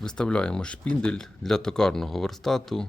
Виставляємо шпіндель для токарного верстату.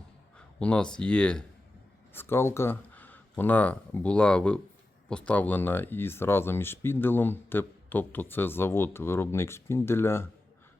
У нас є скалка. Вона була поставлена із разом із шпінделем. Тобто це завод-виробник шпінделя.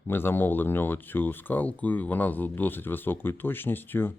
Ми замовили в нього цю скалку. Вона з досить високою точністю.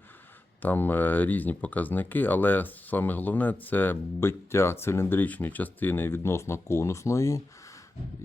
Там е, різні показники, але саме головне це биття циліндричної частини відносно конусної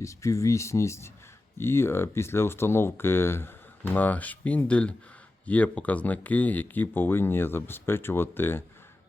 співвісність. І е, після установки на шпіндель є показники, які повинні забезпечувати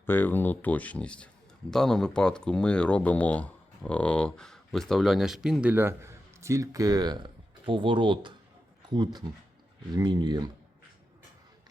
певну точність. В даному випадку ми робимо о, виставляння шпінделя, тільки поворот кут змінюємо.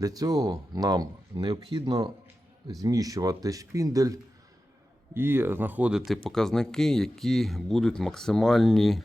Для цього нам необхідно зміщувати шпіндель і знаходити показники, які будуть максимальні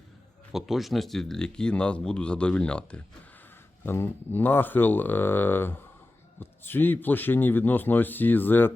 по точності, які нас будуть задовільняти. Нахил е, в цій площині відносно осі Z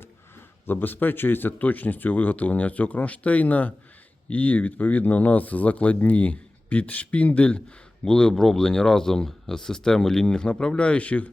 забезпечується точністю виготовлення цього кронштейна. І відповідно у нас закладні під шпіндель були оброблені разом з системою лінійних направляючих.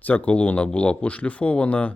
Ця колона була пошліфована.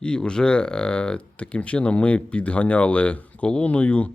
І вже е, таким чином ми підганяли колоною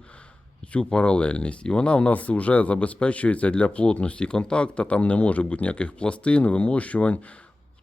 цю паралельність. І вона у нас вже забезпечується для плотності контакту. Там не може бути ніяких пластин, вимощувань.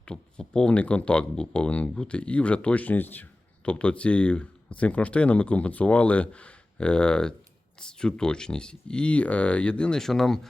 Тобто повний контакт був повинен бути. І вже точність, тобто цією, цим кронштейном ми компенсували е, цю точність. І е, єдине, що нам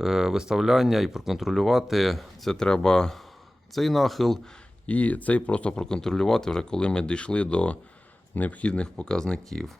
е, виставляння і проконтролювати, це треба цей нахил, і цей просто проконтролювати, вже коли ми дійшли до необхідних показників.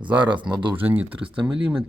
Зараз на довжині 300 мм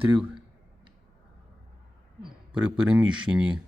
при переміщенні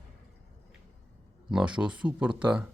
нашого супорта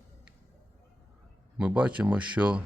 ми бачимо, що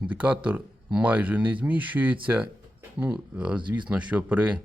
індикатор майже не зміщується. Ну, е, звісно, що при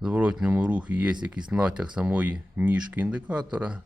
зворотньому рухі є якийсь натяг самої ніжки індикатора.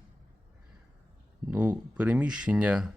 Ну, переміщення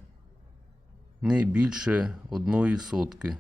не більше одної сотки.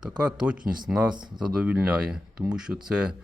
Така точність нас задовільняє, тому що це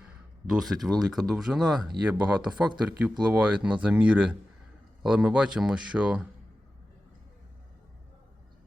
досить велика довжина, є багато факторів, які впливають на заміри, але ми бачимо, що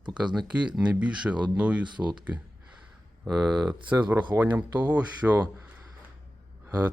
показники не більше одної сотки. Е, Це з врахуванням того, що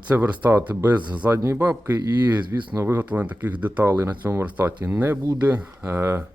це верстат без задньої бабки, і, звісно, виготовлення таких деталей на цьому верстаті не буде. Е,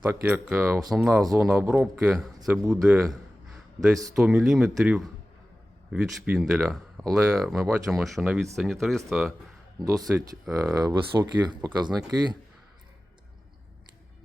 Так як е, основна зона обробки це буде десь 100 мм від шпінделя. Але ми бачимо, що на відстані 300 досить е, високі показники.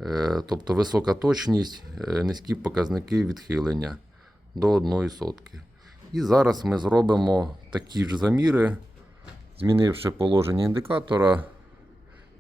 Е, Тобто висока точність, е, низькі показники відхилення до 1 сотки. І зараз ми зробимо такі ж заміри, змінивши положення індикатора,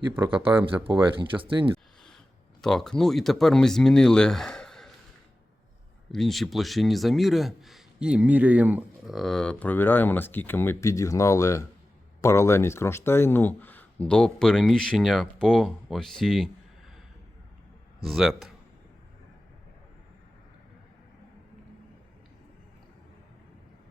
і прокатаємося по верхній частині. Так, ну і тепер ми змінили в іншій площині заміри і міряємо, е, провіряємо, наскільки ми підігнали паралельність кронштейну до переміщення по осі Z.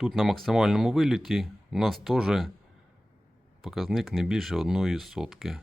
Тут на максимальному виліті у нас теж показник не більше одної сотки.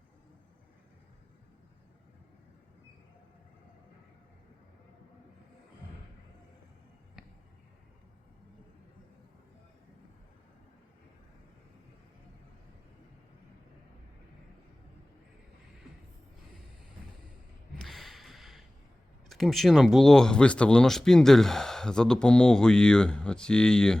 Таким чином було виставлено шпіндель за допомогою цієї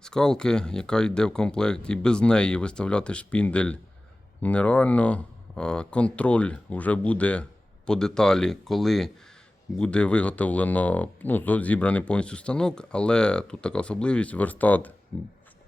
скалки, яка йде в комплекті. Без неї виставляти шпіндель нереально. Контроль вже буде по деталі, коли буде виготовлено, ну, зібраний повністю станок, але тут така особливість верстат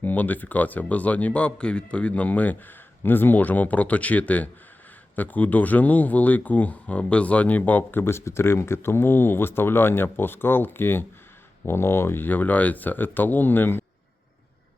модифікація без задньої бабки. Відповідно, ми не зможемо проточити таку довжину велику е, без задньої бабки, без підтримки. Тому виставляння по скалки воно є еталонним.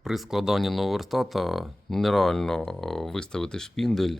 При складанні нового верстата нереально е, виставити шпіндель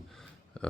е,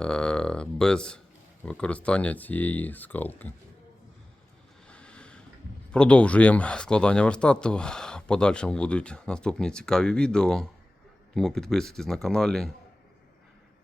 без використання цієї скалки. Продовжуємо складання верстату. Подальшому будуть наступні цікаві відео. Тому підписуйтесь на каналі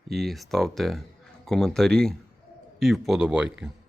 і ставте Comantari e o Podoboica.